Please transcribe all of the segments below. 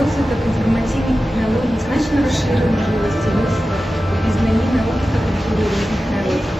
Розвиток інформаційних технологій значно розширив можливості людства у пізнанні науки та культури різних народів.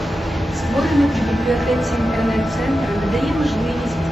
Створений при бібліотеці інтернет-центр надає можливість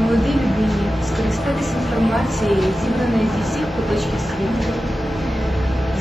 молодій людині скористатися інформацією, зібраною зі всіх куточків світу,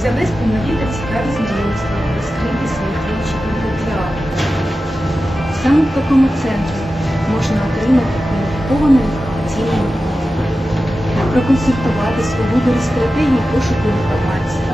завести нові та цікаві знайомства, розкрити свій творчий потенціал. Саме в такому центрі можна отримати кваліфіковану інформаційну допомогу, проконсультуватись у виборі стратегії пошуку інформації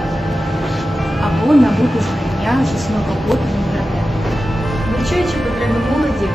або набути знання з основ роботи в інтернеті. Вивчаючи потреби молоді,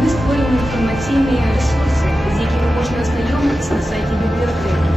ми створюємо інформаційні ресурси, з якими можна ознайомитись на сайті бібліотеки.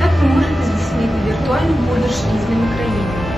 Так ви можете здійснити віртуальну подорож різними країнами,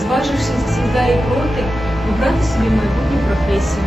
зваживши всі за і проти, обрати собі майбутню професію,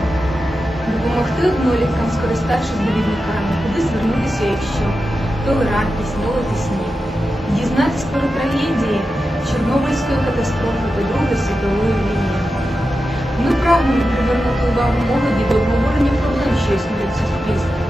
допомогти одноліткам, скориставшись довідниками, куди звернутися, якщо толерантність, молодість ні, дізнатись про трагедії Чорнобильської катастрофи та Другої світової війни. Ми прагнемо привернути увагу молоді до обговорення проблем, що існують в суспільстві.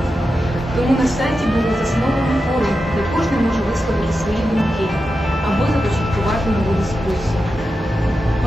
Тому на сайті було засновано форум, де кожен може висловити свої думки або започаткувати нову дискусію.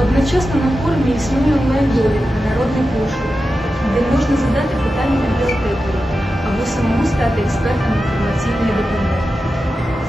Одночасно на форумі існує онлайн-довідка «Народний пошук», де можна задати питання бібліотекарю або самому стати експертом інформаційної допомоги.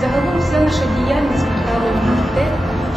Загалом вся наша діяльність направлена на те,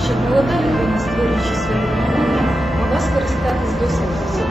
щоб молода людина, створюючи свої допомогу, могла скористатись досвідом.